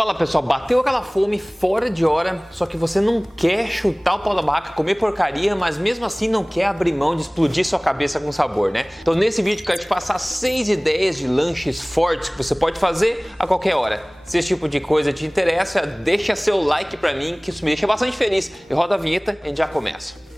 Fala pessoal, bateu aquela fome fora de hora, só que você não quer chutar o pau da barraca, comer porcaria, mas mesmo assim não quer abrir mão de explodir sua cabeça com sabor, né? Então nesse vídeo eu quero te passar seis ideias de lanches fortes que você pode fazer a qualquer hora. Se esse tipo de coisa te interessa, deixa seu like pra mim, que isso me deixa bastante feliz. E roda a vinheta e a gente já começa.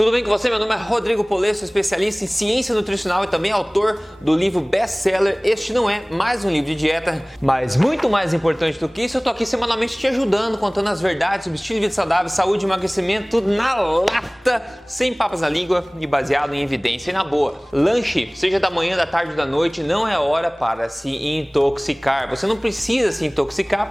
Tudo bem com você? Meu nome é Rodrigo Polesso, especialista em ciência nutricional e também autor do livro best-seller Este Não É Mais Um Livro de Dieta. Mas muito mais importante do que isso, eu tô aqui semanalmente te ajudando, contando as verdades sobre estilo de vida saudável, saúde e emagrecimento na lata, sem papas na língua e baseado em evidência e na boa. Lanche, seja da manhã, da tarde ou da noite, não é hora para se intoxicar. Você não precisa se intoxicar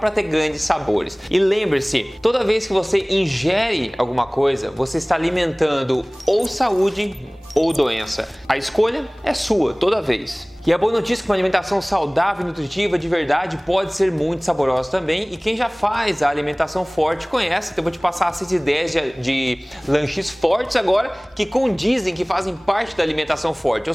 para ter grandes sabores. E lembre-se, toda vez que você ingere alguma coisa, você está alimentando ou saúde ou doença. A escolha é sua toda vez. E a boa notícia é que uma alimentação saudável e nutritiva de verdade pode ser muito saborosa também. E quem já faz a alimentação forte conhece. Então eu vou te passar essas ideias de, de, lanches fortes agora que condizem, que fazem parte da alimentação forte. Ou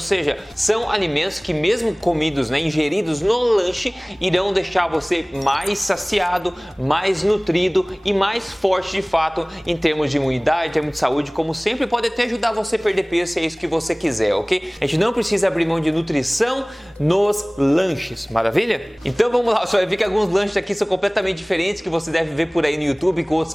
seja, são alimentos que mesmo comidos, né, ingeridos no lanche, irão deixar você mais saciado, mais nutrido e mais forte de fato em termos de imunidade, em termos de saúde, como sempre pode até ajudar você a perder peso se é isso que você quiser, ok? A gente não precisa abrir mão de nutrição nos lanches, maravilha? Então vamos lá, você vai ver que alguns lanches aqui são completamente diferentes que você deve ver por aí no YouTube com outros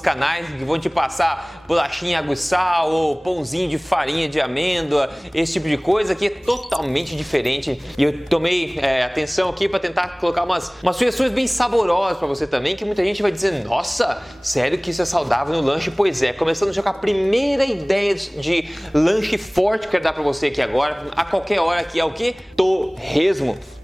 canais que vão te passar bolachinha água sal ou pãozinho de farinha de amêndoa, esse tipo de coisa que é totalmente diferente. E eu tomei é, atenção aqui para tentar colocar umas, umas sugestões bem saborosas para você também, que muita gente vai dizer, nossa, sério que isso é saudável no lanche? Pois é, começando já com a primeira ideia de lanche forte que eu quero dar para você aqui agora, a qualquer hora, que é o que? Tô torresmo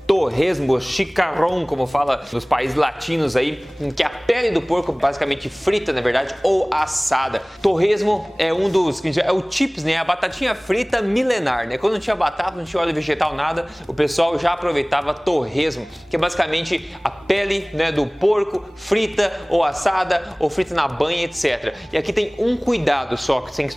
torresmo, chicarrão, como fala nos países latinos aí, em que a pele do porco basicamente frita, na verdade, ou assada. Torresmo é um dos, é o chips, né, a batatinha frita milenar, né? Quando não tinha batata, não tinha óleo vegetal, nada, o pessoal já aproveitava torresmo, que é basicamente a pele, né, do porco frita ou assada ou frita na banha, etc. E aqui tem um cuidado só que você tem que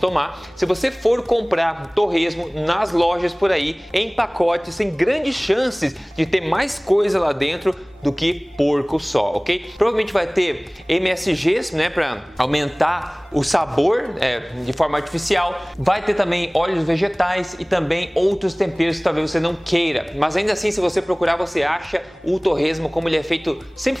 tomar. Se você for comprar torresmo nas lojas por aí em pacotes, tem grandes chances de de ter mais coisa lá dentro do que porco só, ok? Provavelmente vai ter MSGs, né, para aumentar o sabor é, de forma artificial. Vai ter também óleos vegetais e também outros temperos que talvez você não queira. Mas ainda assim, se você procurar, você acha o torresmo como ele é feito, sempre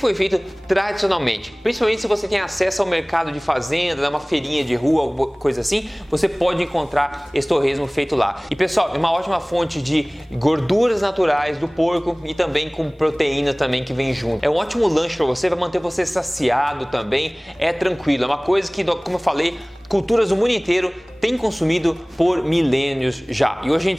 foi feito tradicionalmente. Principalmente se você tem acesso ao mercado de fazenda, uma feirinha de rua, alguma coisa assim, você pode encontrar esse torresmo feito lá. E pessoal, é uma ótima fonte de gorduras naturais do porco e também com proteína também que que vem junto. É um ótimo lanche para você, vai manter você saciado também, é tranquilo. É uma coisa que, como eu falei, culturas do mundo inteiro têm consumido por milênios já. E hoje a gente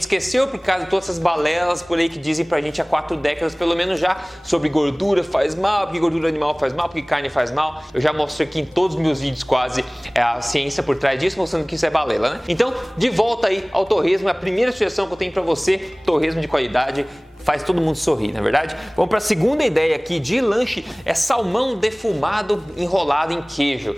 esqueceu por causa de todas essas balelas por aí que dizem pra gente há quatro décadas pelo menos já sobre gordura faz mal, porque gordura animal faz mal, porque carne faz mal. Eu já mostrei aqui em todos os meus vídeos quase é a ciência por trás disso, mostrando que isso é balela, né? Então, de volta aí ao torresmo, é a primeira sugestão que eu tenho para você, torresmo de qualidade faz todo mundo sorrir, na é verdade? Vamos para a segunda ideia aqui de lanche, é salmão defumado enrolado em queijo.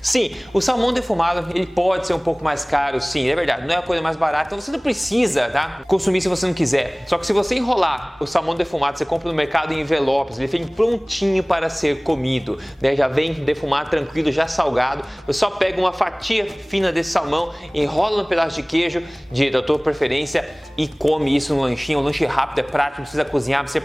Sim, o salmão defumado ele pode ser um pouco mais caro, sim, é verdade, não é a coisa mais barata, então você não precisa tá, consumir se você não quiser. Só que se você enrolar o salmão defumado, você compra no mercado em envelopes, ele vem prontinho para ser comido, né? já vem defumado, tranquilo, já salgado. Você só pega uma fatia fina desse salmão, enrola no pedaço de queijo de, da tua preferência e come isso no lanchinho. Um lanche rápido, é prático, não precisa cozinhar, não precisa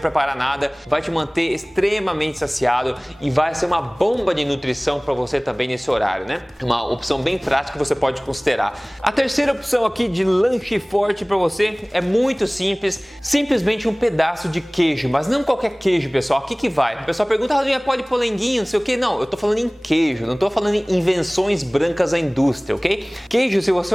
preparar nada, vai te manter extremamente saciado e vai ser uma bomba de nutrição para você também nesse horário, né? Uma opção bem prática que você pode considerar. A terceira opção aqui de lanche forte para você é muito simples, simplesmente um pedaço de queijo, mas não qualquer queijo, pessoal. Aqui que vai. O pessoal pergunta, ah, pode polenguinho, não sei o que. Não, eu tô falando em queijo, não tô falando em invenções brancas da indústria, ok? Queijo, se você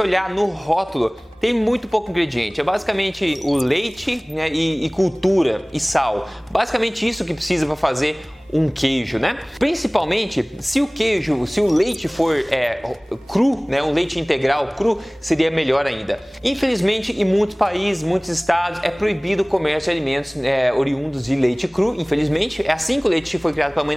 olhar no rótulo, tem muito pouco ingrediente. É basicamente o leite né, e, e cultura e sal. Basicamente isso que precisa para fazer um queijo, né? Principalmente se o queijo, se o leite for é, cru, né, um leite integral cru, seria melhor ainda. Infelizmente, em muitos países, muitos estados, é proibido o comércio de alimentos é, oriundos de leite cru. Infelizmente, é assim que o leite foi criado pela mãe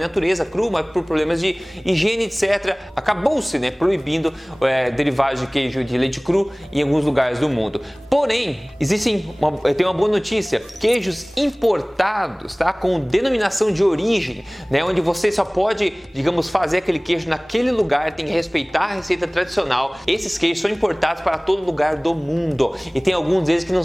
natureza, cru, mas por problemas de higiene, etc., acabou-se né, proibindo é, derivados de queijo de leite cru em alguns lugares do mundo. Porém, existem uma, tem uma boa notícia: queijos importados, tá, com denominação de origem, né, onde você só pode, digamos, fazer aquele queijo naquele lugar, tem que respeitar a receita tradicional. Esses queijos são importados para todo lugar do mundo e tem alguns deles que não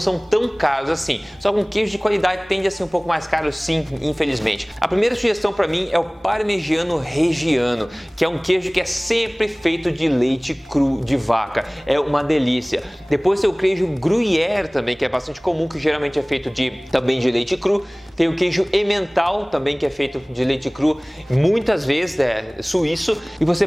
são tão caros assim. Só que um queijo de qualidade tende a ser um pouco mais caro, sim, infelizmente. A primeira sugestão para mim é o parmegiano regiano, que é um queijo que é sempre feito de leite cru de vaca. É uma delícia. Depois tem o queijo gruyère também, que é bastante comum, que geralmente é feito de também de leite cru. Tem o queijo emmental também, que é feito de leite cru, muitas vezes é suíço. E você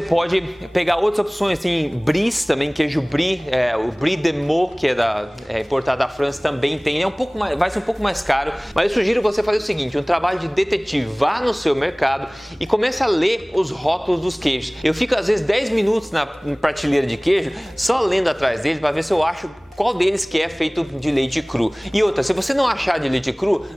pode pegar outras opções, tem brie também, queijo brie, é, o brie de Meaux, que é, da, é importado da França, também tem. É um pouco mais, vai ser um pouco mais caro, mas eu sugiro você fazer o seguinte, um trabalho de detetive, vá no seu mercado e comece a ler os rótulos dos queijos. Eu fico às vezes 10 minutos na prateleira de queijo, só lendo atrás deles para ver se eu acho qual deles que é feito de leite cru. E outra, se você não achar de leite cru,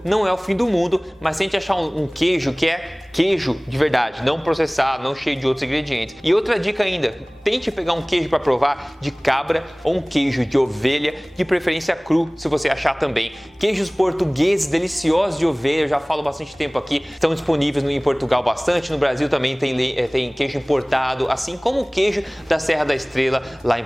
não é o fim do mundo, mas se a gente achar um, um queijo que é queijo de verdade, não processado, não cheio de outros ingredientes. E outra dica ainda, tente pegar um queijo para provar de cabra ou um queijo de ovelha, de preferência cru, se você achar também. Queijos portugueses deliciosos de ovelha, eu já falo bastante tempo aqui, estão disponíveis em Portugal bastante, no Brasil também tem, eh, tem queijo importado, assim como o queijo da Serra da Estrela lá em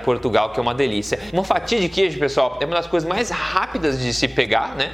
Portugal, que é uma delícia. Uma fatia de queijo, pessoal, é uma das coisas mais rápidas de se pegar, né?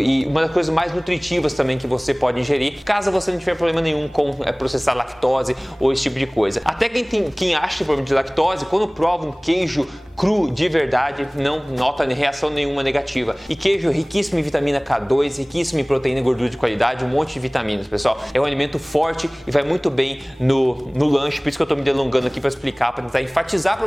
E uma das coisas mais nutritivas também que você pode ingerir, caso você não tiver problema problema nenhum com é, processar lactose ou esse tipo de coisa. Até quem, tem, quem acha problema de lactose, quando prova um queijo cru de verdade, não nota reação nenhuma negativa. E queijo riquíssimo em vitamina K2, riquíssimo em proteína e gordura de qualidade, um monte de vitaminas, pessoal. É um alimento forte e vai muito bem no, no lanche, por isso que eu estou me delongando aqui para explicar, para tentar enfatizar para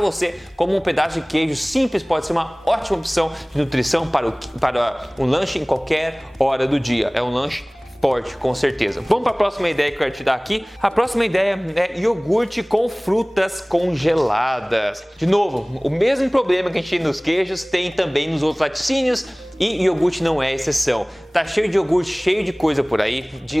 você como um pedaço de queijo simples pode ser uma ótima opção de nutrição para, o, para um lanche em qualquer hora do dia. É um lanche Pode, com certeza. Vamos para a próxima ideia que eu quero te dar aqui. A próxima ideia é iogurte com frutas congeladas. De novo, o mesmo problema que a gente tem nos queijos tem também nos outros laticínios e iogurte não é exceção. Tá cheio de iogurte, cheio de coisa por aí, de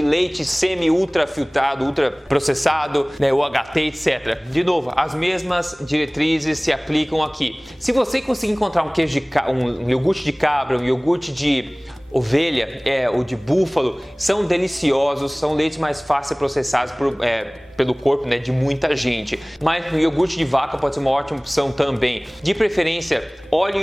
leite semi-ultra filtrado, ultra processado, né, UHT, etc. De novo, as mesmas diretrizes se aplicam aqui. Se você conseguir encontrar um queijo de um iogurte de cabra, um iogurte de ovelha é, ou de búfalo são deliciosos, são leites mais fáceis processados por, é, pelo corpo né, de muita gente. Mas o iogurte de vaca pode ser uma ótima opção também. De preferência, óleo e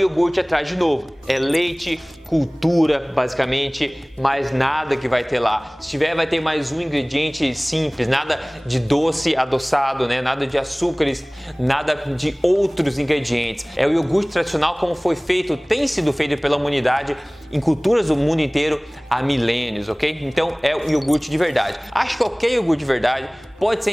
iogurte atrás de novo. É leite, cultura, basicamente, mais nada que vai ter lá. Se tiver, vai ter mais um ingrediente simples, nada de doce adoçado, né? nada de açúcares, nada de outros ingredientes. É o iogurte tradicional como foi feito, tem sido feito pela humanidade em culturas do mundo inteiro há milênios, ok? Então é o iogurte de verdade. Acho que qualquer iogurte de verdade Pode ser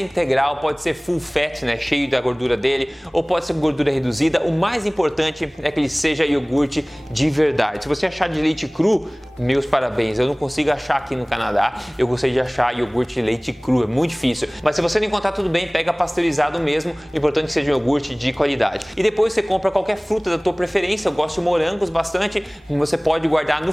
integral, pode ser full fat, né, cheio da gordura dele, ou pode ser gordura reduzida. O mais importante é que ele seja iogurte de verdade. Se você achar de leite cru, meus parabéns. Eu não consigo achar aqui no Canadá. Eu gostaria de achar iogurte de leite cru, é muito difícil. Mas se você não encontrar tudo bem, pega pasteurizado mesmo. O importante é que seja um iogurte de qualidade. E depois você compra qualquer fruta da tua preferência. Eu gosto de morangos bastante. Você pode guardar no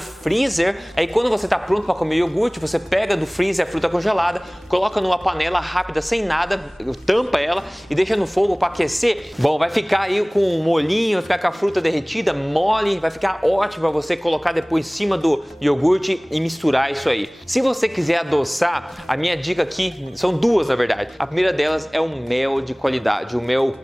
freezer. Aí quando você está pronto para comer iogurte, você pega do freezer a fruta congelada, coloca numa panela sem nada, tampa ela e deixa no fogo para aquecer. Bom, vai ficar aí com um molhinho, vai ficar com a fruta derretida, mole, vai ficar ótimo para você colocar depois em cima do iogurte e misturar isso aí. Se você quiser adoçar, a minha dica aqui são duas na verdade. A primeira delas é o mel de qualidade, o mel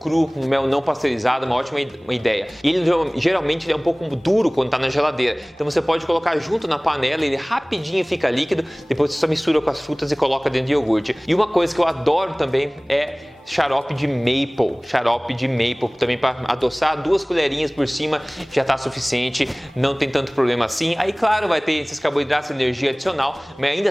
cru, o mel não pasteurizado, uma ótima ideia. E ele geralmente ele é um pouco duro quando está na geladeira, então você pode colocar junto na panela, ele rapidinho fica líquido, depois você só mistura com as frutas e coloca dentro do iogurte. E uma coisa que eu adoro também é xarope de maple, xarope de maple também para adoçar, duas colherinhas por cima já está suficiente, não tem tanto problema assim. Aí claro, vai ter esses carboidratos energia adicional, mas ainda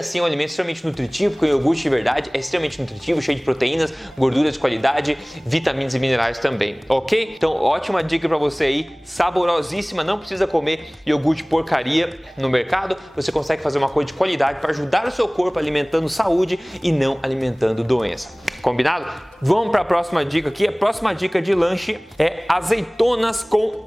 assim é um alimento extremamente nutritivo, porque o iogurte de verdade é extremamente nutritivo, cheio de proteínas, gorduras de qualidade, vitaminas e minerais também, ok? Então, ótima dica para você aí, saborosíssima, não precisa comer iogurte porcaria no mercado, você consegue fazer uma coisa de qualidade para ajudar o seu corpo alimentando saúde e não alimentando doença. Combinado? Vamos para a próxima dica aqui. A próxima dica de lanche é azeitonas com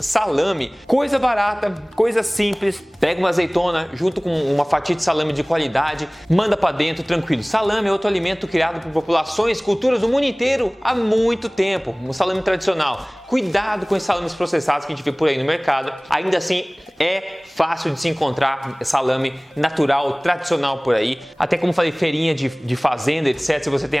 salame. Coisa barata, coisa simples. Pega uma azeitona junto com uma fatia de salame de qualidade, manda para dentro tranquilo. Salame é outro alimento criado por populações, culturas do mundo inteiro há muito tempo. Um salame tradicional. Cuidado com os salames processados que a gente vê por aí no mercado. Ainda assim, é fácil de se encontrar salame natural, tradicional por aí. Até como falei, feirinha de, de fazenda, etc. Se você tem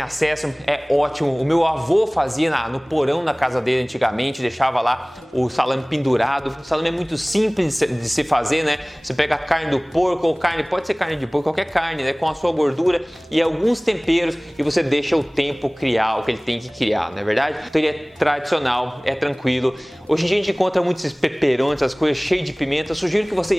acesso, é ótimo. O meu avô fazia na, no porão da casa dele antigamente, deixava lá o salame pendurado. O salame é muito simples de se, de se fazer, né? Você pega a carne do porco ou carne, pode ser carne de porco, qualquer carne, né? Com a sua gordura e alguns temperos e você deixa o tempo criar o que ele tem que criar, não é verdade? Então ele é tradicional, é tranquilo. Hoje em dia a gente encontra muitos peperões, as coisas cheias de pimenta. Sugiro que você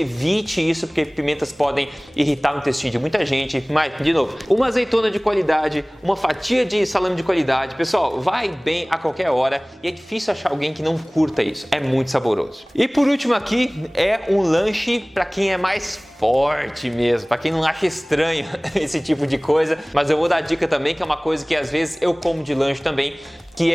evite isso porque pimentas podem irritar o intestino de muita gente. Mas, de novo, uma azeitona de qualidade, uma fatia de salame de qualidade, pessoal, vai bem a qualquer hora e é difícil achar alguém que não curta isso. É muito saboroso. E por último aqui é um lanche para quem é mais forte mesmo, para quem não acha estranho esse tipo de coisa, mas eu vou dar dica também que é uma coisa que às vezes eu como de lanche também, que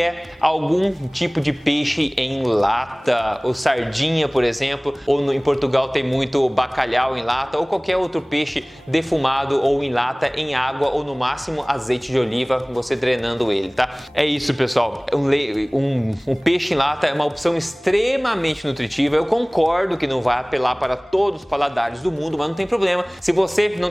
é algum tipo de peixe em lata, ou sardinha, por exemplo, ou no, em Portugal tem muito bacalhau em lata, ou qualquer outro peixe defumado ou em lata em água ou no máximo azeite de oliva, você drenando ele, tá? É isso, pessoal. Um, um, um peixe em lata é uma opção extremamente nutritiva. Eu concordo que não vai apelar para todos os paladares do mundo, mas não tem problema. Se você não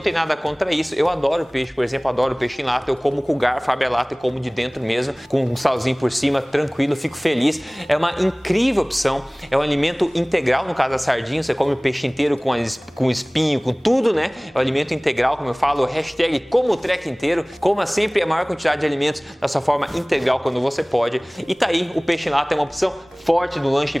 tem nada contra isso, eu adoro peixe, por exemplo, adoro peixe em lata. Eu como com garfo, abre a lata e como de dentro mesmo, com um por cima, tranquilo, fico feliz. É uma incrível opção, é um alimento integral, no caso da sardinha, você come o peixe inteiro com, as, com espinho, com tudo, né? É um alimento integral, como eu falo, hashtag como o trek inteiro, coma sempre a maior quantidade de alimentos da sua forma integral quando você pode. E tá aí, o peixe em lata é uma opção forte no lanche,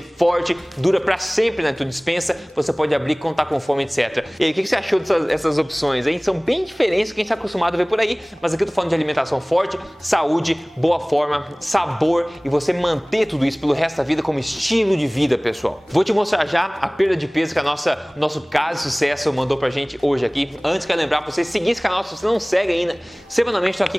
forte, dura para sempre na tua dispensa, você pode abrir, contar com fome, etc. E aí, o que você achou dessas essas opções, hein? São bem diferentes do que a gente está acostumado a ver por aí, mas aqui eu tô falando de alimentação forte, saúde, boa forma, sabor e você manter tudo isso pelo resto da vida como estilo de vida, pessoal. Vou te mostrar já a perda de peso que a nossa nosso caso de sucesso mandou pra gente hoje aqui. Antes quero lembrar para você seguir esse canal se você não segue ainda. Semanalmente estou aqui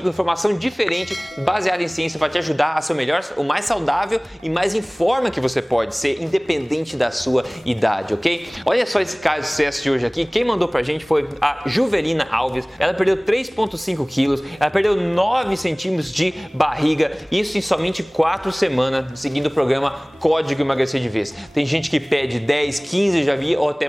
com informação diferente, baseada em ciência para te ajudar a ser o melhor, o mais saudável e mais em forma que você pode ser, independente da sua idade, ok? Olha só esse caso sucesso de hoje aqui. Quem mandou pra gente foi a Juvelina Alves. Ela perdeu 3,5 quilos, ela perdeu 9 centímetros de barriga, isso em somente 4 semanas, seguindo o programa Código Emagrecer de Vez. Tem gente que pede 10, 15, já vi, ou até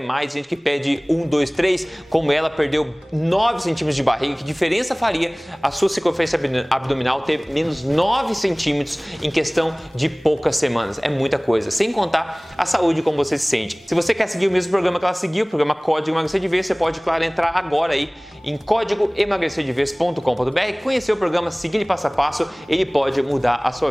mais, gente que pede 1, 2, 3, como ela perdeu 9 centímetros de barriga, que diferença faria a sua circunferência abdominal ter menos 9 centímetros em questão de poucas semanas? É muita coisa, sem contar a saúde como você se sente. Se você quer seguir o mesmo programa que ela seguiu, o programa Código Emagrecer de Vez, você pode, claro, entrar agora aí em códigoemagrecerdevez.com.br, conhecer o programa, seguir ele passo a passo, ele pode mudar a sua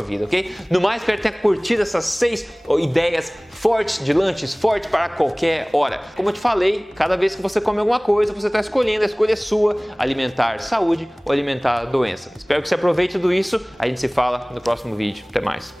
vida, ok? No mais, espero ter curtido essas seis ideias fortes de lanches, fortes para qualquer hora. Como eu te falei, cada vez que você come alguma coisa, você está escolhendo, a escolha é sua, alimentar saúde ou alimentar doença. Espero que você aproveite tudo isso, a gente se fala no próximo vídeo. Até mais.